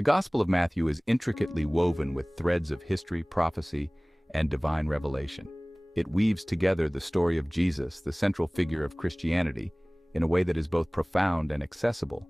The Gospel of Matthew is intricately woven with threads of history, prophecy, and divine revelation. It weaves together the story of Jesus, the central figure of Christianity, in a way that is both profound and accessible.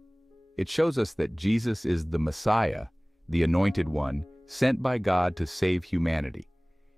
It shows us that Jesus is the Messiah, the Anointed One, sent by God to save humanity.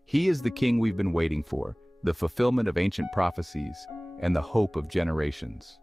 He is the King we've been waiting for, the fulfillment of ancient prophecies, and the hope of generations.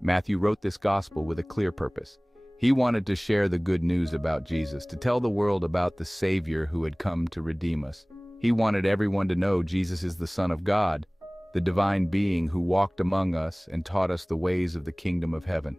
Matthew wrote this gospel with a clear purpose. He wanted to share the good news about Jesus, to tell the world about the Savior who had come to redeem us. He wanted everyone to know Jesus is the Son of God, the divine being who walked among us and taught us the ways of the kingdom of heaven.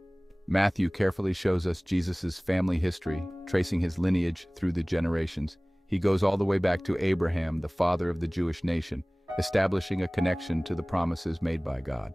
Matthew carefully shows us Jesus' family history, tracing his lineage through the generations. He goes all the way back to Abraham, the father of the Jewish nation, establishing a connection to the promises made by God.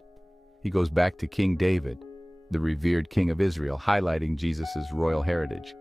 He goes back to King David, the revered king of Israel, highlighting Jesus' royal heritage.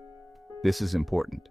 This is important.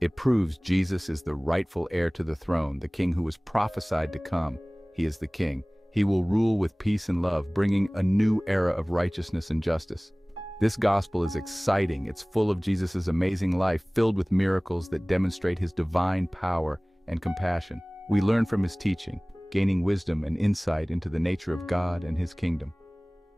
It proves Jesus is the rightful heir to the throne, the king who was prophesied to come. He is the king. He will rule with peace and love, bringing a new era of righteousness and justice. This gospel is exciting. It's full of Jesus' amazing life, filled with miracles that demonstrate his divine power and compassion. We learn from his teaching, gaining wisdom and insight into the nature of God and his kingdom.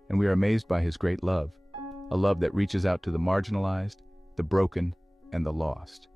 And we are amazed by his great love, a love that reaches out to the marginalized, the broken, and the lost.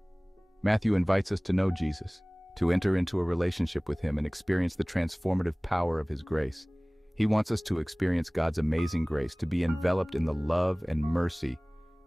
Matthew invites us to know Jesus, to enter into a relationship with him and experience the transformative power of his grace. He wants us to experience God's amazing grace, to be enveloped in the love and mercy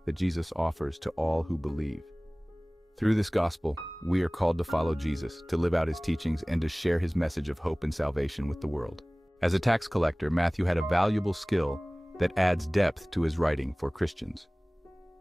that Jesus offers to all who believe. Through this gospel, we are called to follow Jesus, to live out his teachings, and to share his message of hope and salvation with the world. As a tax collector, Matthew had a valuable skill that adds depth to his writing for Christians.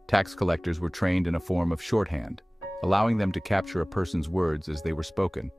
Tax collectors were trained in a form of shorthand, allowing them to capture a person's words as they were spoken,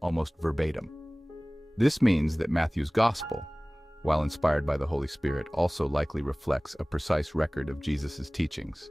almost verbatim. This means that Matthew's gospel, while inspired by the Holy Spirit, also likely reflects a precise record of Jesus' teachings.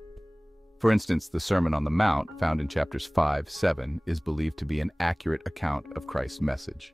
For instance, the Sermon on the Mount, found in chapters 5, 7, is believed to be an accurate account of Christ's message.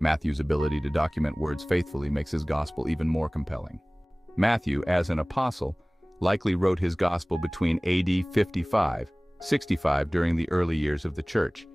Matthew's ability to document words faithfully makes his gospel even more compelling. Matthew, as an apostle, likely wrote his gospel between AD 55, 65 during the early years of the church.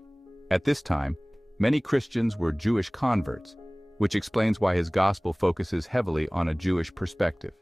At this time, many Christians were Jewish converts, which explains why his gospel focuses heavily on a Jewish perspective.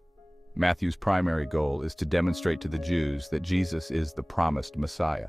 Matthew's primary goal is to demonstrate to the Jews that Jesus is the promised Messiah.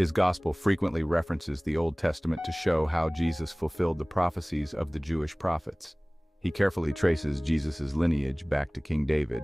His gospel frequently references the Old Testament to show how Jesus fulfilled the prophecies of the Jewish prophets. He carefully traces Jesus' lineage back to King David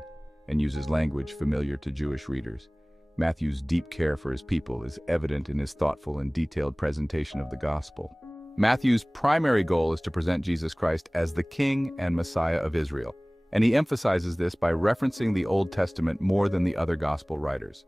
and uses language familiar to Jewish readers. Matthew's deep care for his people is evident in his thoughtful and detailed presentation of the gospel. Matthew's primary goal is to present Jesus Christ as the King and Messiah of Israel, and he emphasizes this by referencing the Old Testament more than the other gospel writers.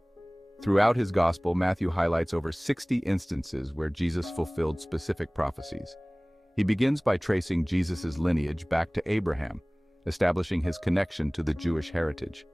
Throughout his gospel, Matthew highlights over 60 instances where Jesus fulfilled specific prophecies. He begins by tracing Jesus' lineage back to Abraham, establishing his connection to the Jewish heritage.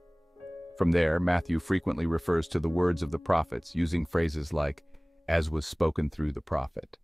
From there, Matthew frequently refers to the words of the prophets, using phrases like, as was spoken through the prophet.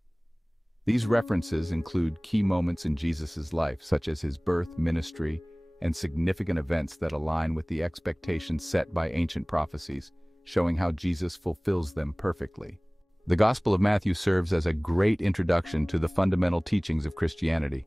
These references include key moments in Jesus' life, such as his birth, ministry, and significant events that align with the expectations set by ancient prophecies, showing how Jesus fulfills them perfectly. The Gospel of Matthew serves as a great introduction to the fundamental teachings of Christianity.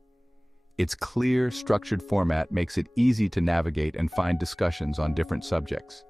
Its clear, structured format makes it easy to navigate and find discussions on different subjects.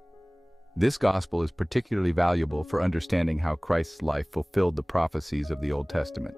This gospel is particularly valuable for understanding how Christ's life fulfilled the prophecies of the Old Testament.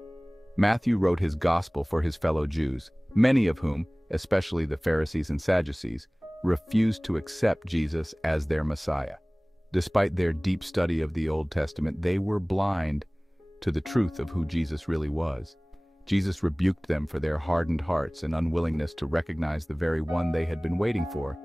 Matthew wrote his gospel for his fellow Jews, many of whom, especially the Pharisees and Sadducees, refused to accept Jesus as their Messiah. Despite their deep study of the Old Testament, they were blind to the truth of who Jesus really was. Jesus rebuked them for their hardened hearts and unwillingness to recognize the very one they had been waiting for.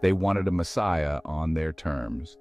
They wanted a Messiah on their terms,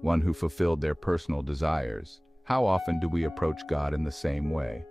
one who fulfilled their personal desires. How often do we approach God in the same way?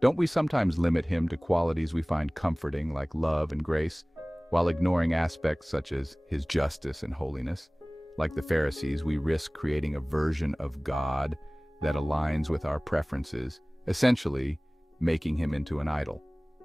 Don't we sometimes limit him to qualities we find comforting like love and grace, while ignoring aspects such as his justice and holiness? Like the Pharisees, we risk creating a version of God that aligns with our preferences, essentially making him into an idol.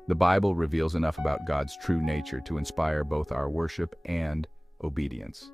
The Bible reveals enough about God's true nature to inspire both our worship and obedience.